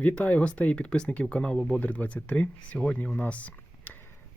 Вітаю гостей і підписників каналу Бодр 23. Сьогодні у нас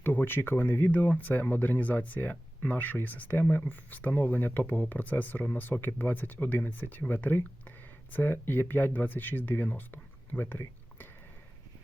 довгоочікуване відео. Це модернізація нашої системи, встановлення топового процесору на сокет 2011 V3. Це E E5-2690 V3.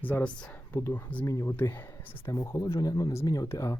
Зараз буду змінювати систему охолодження. Ну, не змінювати, а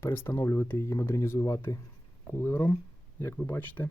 перестановлювати її, модернізувати кулером, як ви бачите.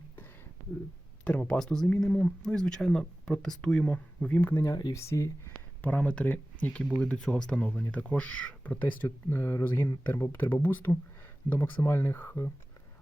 Термопасту замінимо. Ну і, звичайно, протестуємо вімкнення і всі параметри, які були до цього встановлені. Також протестю е, розгін тербо- тербобусту до максимальних е,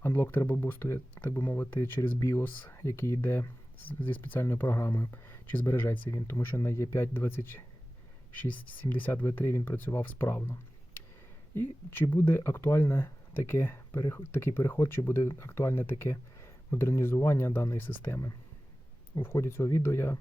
unlock тербобусту, так би мовити, через BIOS, який йде зі спеціальною програмою, чи збережеться він, тому що на E E5 2670 V3 він працював справно. І чи буде актуальне таке, такий переход, чи буде актуальне таке модернізування даної системи. У ході цього відео я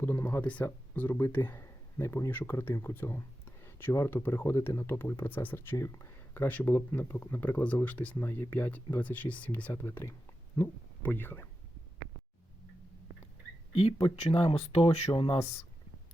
буду намагатися зробити найповнішу картинку цього. Чи варто переходити на топовий процесор, чи краще було б, наприклад, залишитись на E E5 2670 V3. Ну, поїхали. І починаємо з того, що у нас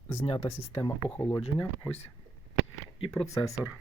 знята система охолодження. Ось. І процесор.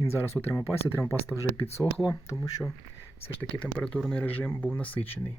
Він зараз у термопасті. Термопаста вже підсохла, тому що все ж таки температурний режим був насичений.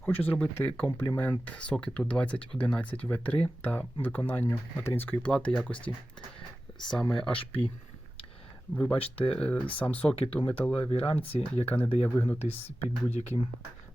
Хочу зробити комплімент сокету 2011 V3 та виконанню материнської плати якості саме HP. Ви бачите е, сам сокет у металевій рамці, яка не дає вигнутись під будь-яким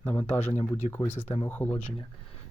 навантаженням будь-якої системи охолодження.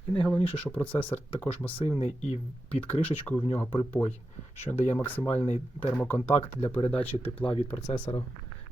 І найголовніше, що процесор також масивний і під кришечкою в нього припой, що дає максимальний термоконтакт для передачі тепла від процесора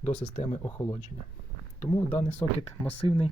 до системи охолодження. Тому даний сокет масивний,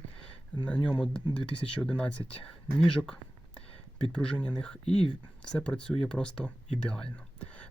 на ньому 2011 ніжок підпружинених, і все працює просто ідеально.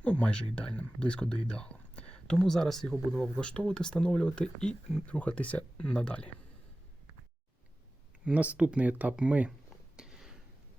Ну, майже ідеально, близько до ідеалу. Тому зараз його будемо влаштовувати, встановлювати і рухатися надалі. Наступний етап ми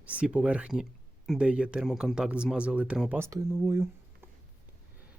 всі поверхні, де є термоконтакт, змазали термопастою новою,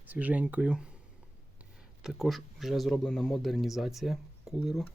свіженькою. Також вже зроблена модернізація кулеру.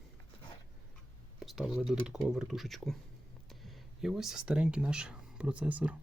Поставили додаткову вертушечку. І ось старенький наш процесор,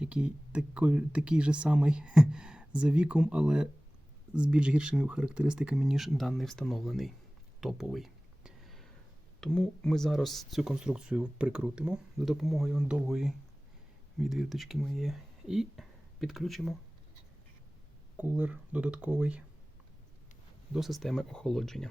який такий, такий же самий за віком, але з більш гіршими характеристиками, ніж даний встановлений топовий. Тому ми зараз цю конструкцію прикрутимо за допомогою довгої відвірточки моєї і підключимо кулер додатковий до системи охолодження.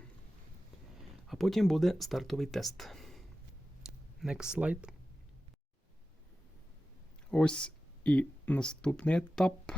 А потім буде стартовий тест. Next slide. Ось і наступний етап.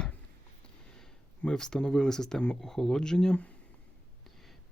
Ми встановили систему охолодження,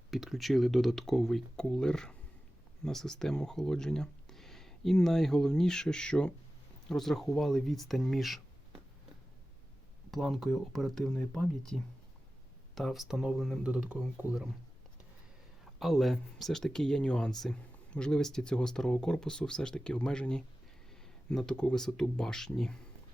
підключили додатковий кулер на систему охолодження. І найголовніше, що розрахували відстань між планкою оперативної пам'яті та встановленим додатковим кулером. Але все ж таки є нюанси. Можливості цього старого корпусу все ж таки обмежені на таку висоту башні,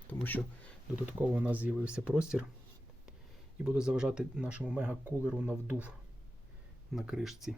тому що додатково у нас з'явився простір і буде заважати нашому мегакулеру на вдув на кришці.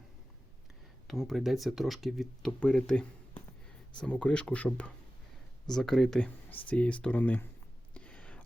Тому прийдеться трошки відтопирити саму кришку, щоб закрити з цієї сторони.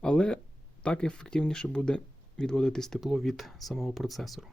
Але так ефективніше буде відводитись тепло від самого процесору.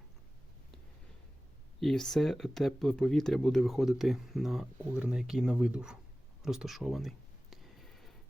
І все тепле повітря буде виходити на кулер, на який на видув розташований.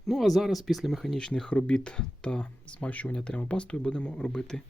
Ну, а зараз, після механічних робіт та змащування термопастою, будемо робити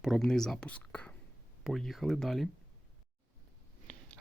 пробний запуск. Поїхали далі.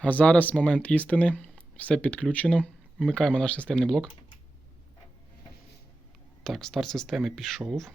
А зараз момент істини. Все підключено. Вмикаємо наш системний блок. Так, старт системи пішов.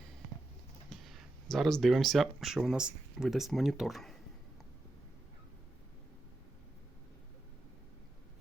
Зараз дивимося, що у нас видасть монітор.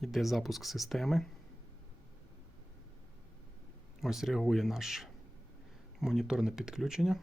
Йде запуск системи. Ось реагує наш монітор на підключення.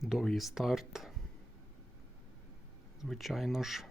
Довгий старт. Звичайно ж.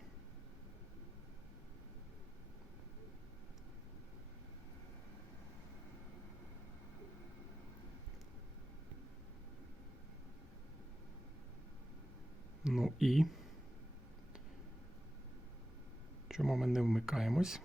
Ну і. Чому ми не вмикаємось?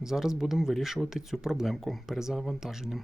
Зараз будемо вирішувати цю проблемку перезавантаженням.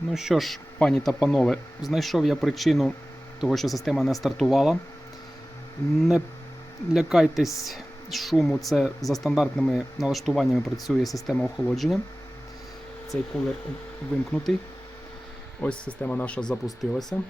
Ну що ж, пані та панове, знайшов я причину того, що система не стартувала. Не лякайтесь шуму, це за стандартними налаштуваннями працює система охолодження. Цей кулер вимкнутий. Ось система наша запустилася.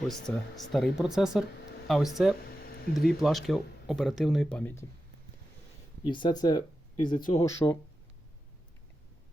Ось це старий процесор, а ось це дві плашки оперативної пам'яті. І все це із-за цього, що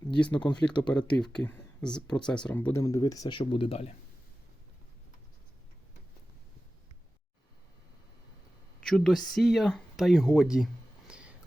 дійсно конфлікт оперативки з процесором. Будемо дивитися, що буде далі. Чудосія та й годі.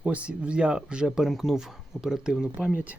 Ось я вже перемкнув оперативну пам'ять,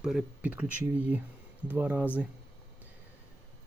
перепідключив її два рази.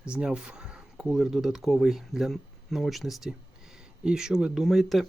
Зняв кулер додатковий для наочності. І що ви думаєте?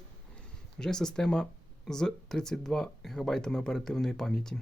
Вже система з 32 ГБ оперативної пам'яті.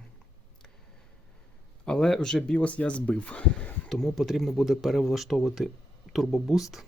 Але вже BIOS я збив, тому потрібно буде перевлаштовувати Boost.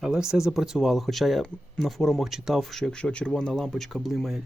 Але все запрацювало. Хоча я на форумах читав, що якщо червона лампочка блимає е,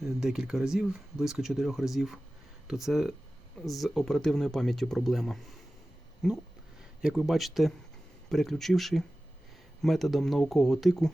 декілька разів, близько 4 разів, то це з оперативною пам'яттю проблема. Ну, як ви бачите, переключивши методом наукового тику,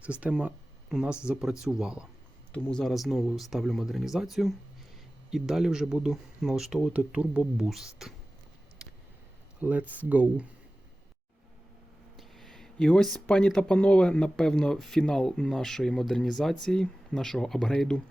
система у нас запрацювала. Тому зараз знову ставлю модернізацію і далі вже буду налаштовувати Turbo Boost. Let's go. І ось, пані та панове, напевно, фінал нашої модернізації, нашого апгрейду.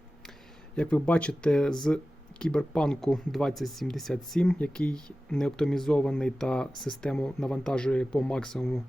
Як ви бачите, з Кіберпанку 2077, який не оптимізований та систему навантажує по максимуму,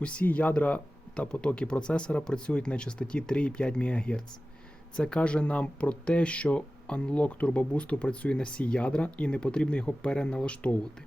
усі ядра та потоки процесора працюють на частоті 3,5 МГц. Це каже нам про те, що Unlock Boost працює на всі ядра і не потрібно його переналаштовувати.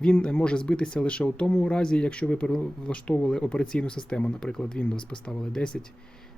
Він може збитися лише у тому разі, якщо ви перелаштовували операційну систему, наприклад, Windows поставили 10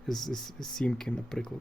з 7, наприклад.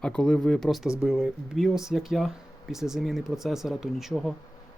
А коли ви просто збили BIOS, як я, після заміни процесора, то нічого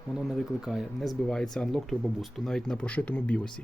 воно не викликає, не збивається Turbo Boost, навіть на прошитому BIOS.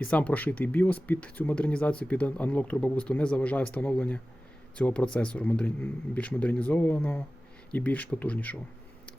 І сам прошитий BIOS під цю модернізацію, під Unlock Turbo не заважає встановлення цього процесору більш модернізованого і більш потужнішого.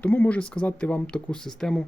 Тому можу сказати вам таку систему,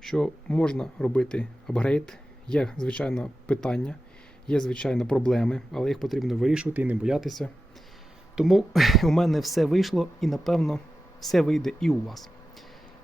що можна робити апгрейд. Є, звичайно, питання, є, звичайно, проблеми, але їх потрібно вирішувати і не боятися. Тому у мене все вийшло і, напевно, все вийде і у вас.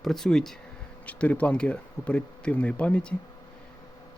Працюють 4 планки оперативної пам'яті,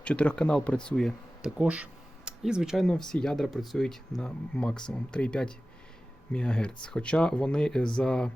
чотирьохканал працює також. І, звичайно, всі ядра працюють на максимум 3,5 МГц. Хоча вони за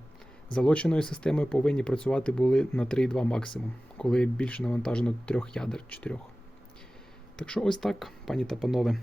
залоченою системою повинні працювати були на 3,2 максимум, коли більше навантажено трьох ядер 4. Так що ось так, пані та панове,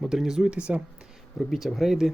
модернізуйтеся, робіть апгрейди,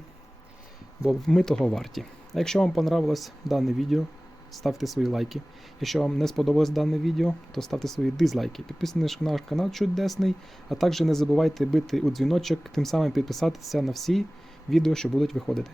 бо ми того варті. А якщо вам понравилось дане відео, ставте свої лайки. Якщо вам не сподобалось дане відео, то ставте свої дизлайки. Підписуйтесь на наш канал чудесний, а також не забувайте бити у дзвіночок, тим самим підписатися на всі відео, що будуть виходити.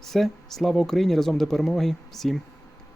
Все, слава Україні! Разом до перемоги! Всім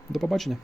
до побачення!